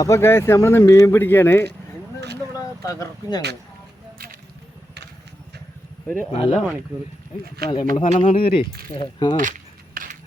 അപ്പൊ ഗൈസ് നമ്മളിന്ന് മീൻ പിടിക്കാണ്. ഒരു നല്ല മണിക്കൂർ. അല്ല നമ്മുടെ സാധനം ഒന്നുകൊണ്ട് കയറി. ആ.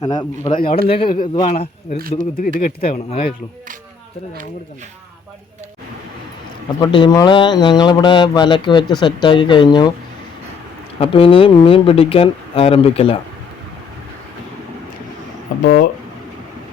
അല്ല ഇവിടെ അവിടെ എന്തൊക്കെ ഇത് വേണം? ഒരു ഇത് ഇത് ഇത് അങ്ങനെ അങ്ങനെയായിട്ടുള്ളൂ അപ്പോൾ ടീമുകളെ ഞങ്ങളിവിടെ വലക്ക് വെച്ച് സെറ്റാക്കി കഴിഞ്ഞു. അപ്പോൾ ഇനി മീൻ പിടിക്കാൻ ആരംഭിക്കല. അപ്പോൾ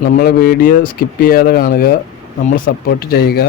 നമ്മൾ വീഡിയോ സ്കിപ്പ് ചെയ്യാതെ കാണുക നമ്മൾ സപ്പോർട്ട് ചെയ്യുക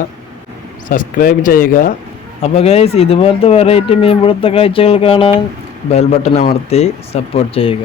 സബ്സ്ക്രൈബ് ചെയ്യുക. അപ്പോൾ ഗൈസ് ഇതുപോലത്തെ വെറൈറ്റി മീൻ പിടുത്ത കാഴ്ചകൾ കാണാൻ ബെൽ ബട്ടൺ അമർത്തി സപ്പോർട്ട് ചെയ്യുക.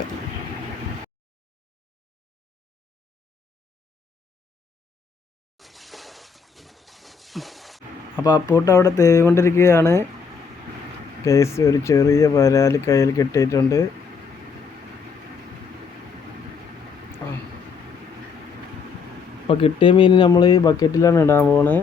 അപ്പോൾ അപ്പൂട്ട് അവിടെ തേവിക്കൊണ്ടിരിക്കുകയാണ്. കേസ് ഒരു ചെറിയ വരാൽ കയ്യിൽ കിട്ടിയിട്ടുണ്ട്. അപ്പോൾ കിട്ടിയ മീൻ നമ്മൾ ഈ ബക്കറ്റിലാണ് ഇടാൻ പോണത്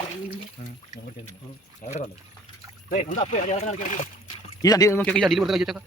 ഈ ചണ്ടി നോക്കിയാൽ ഈ ചണ്ടിയിൽ കൊടുത്ത് കഴിച്ചേക്കാം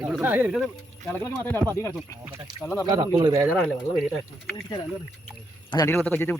ആ ചണ്ടിയിൽ കൊടുത്ത് കഴിച്ചേ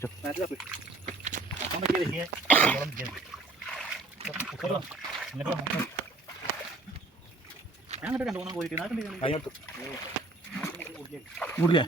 കുടിച്ചോ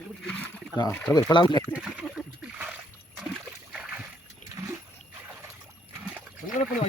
ആ അത്ര വലിപ്പമുള്ളാവില്ലേ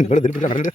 ഇവിടെ ഇതിൽ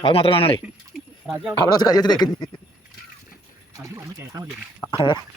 അത് മാത്രം കാണണേ. അവിടെ വെച്ച് കൈ വെച്ച് തേക്കുന്നു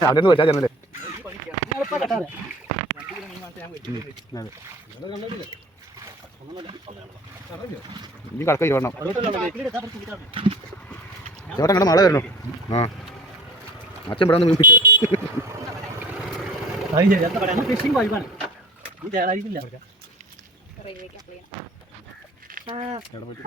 അവിടെ നിന്ന് വെച്ചാൽ ചെന്നല്ലേ ഇനി കടക്ക ഇരുവണ്ണം ചേട്ടാ ഇങ്ങോട്ട് മഴ വരണോ ആ. അച്ഛൻ ഇവിടെ നിന്ന് ഫിഷിംഗ് വൈബാണ് ഈ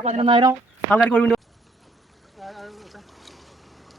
പതിനൊന്നായിരം ആൾക്കാർക്ക് ഒഴിവുണ്ട്.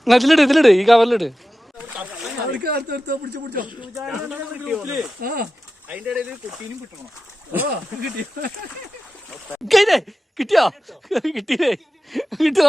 ഇതിലിട് ഇതിലിട് ഈ കവറിലിട് കിട്ടിയോ? കിട്ടിയില്ലേ? കിട്ടി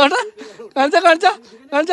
കാണിച്ചാ കാണിച്ചാ കാണിച്ചാ കാണിച്ച.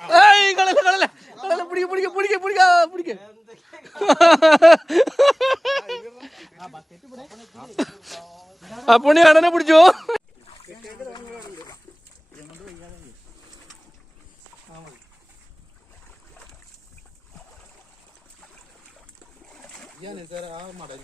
ഏയ് കളല്ല കളല്ല കളല്ല പിടിക്ക പിടിക്ക പിടിക്ക പിടിക്ക. പിടിക്ക. ആ മടലിക്ക്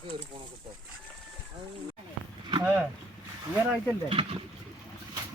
കയറി പിടിച്ചോ. ഇങ്ങനായിട്ടല്ലേ കൊപ്പളയിലല്ലോ നാട്ടുകെട്ട് പതിമൂന്നാം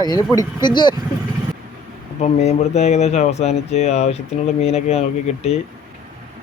അതിന് പിടിക്കും അപ്പം മീൻപിടുത്തം ഏകദേശം അവസാനിച്ച് ആവശ്യത്തിനുള്ള മീനൊക്കെ ഞങ്ങൾക്ക് കിട്ടി.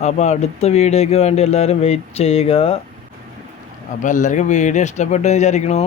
അപ്പോൾ അടുത്ത വീഡിയോയ്ക്ക് വേണ്ടി എല്ലാവരും വെയിറ്റ് ചെയ്യുക. അപ്പോൾ എല്ലാവർക്കും വീഡിയോ ഇഷ്ടപ്പെട്ടു വിചാരിക്കണു.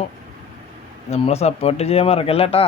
നമ്മളെ സപ്പോർട്ട് ചെയ്യാൻ മറക്കല്ലേട്ടാ.